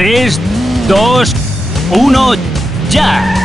3, 2, 1, ya.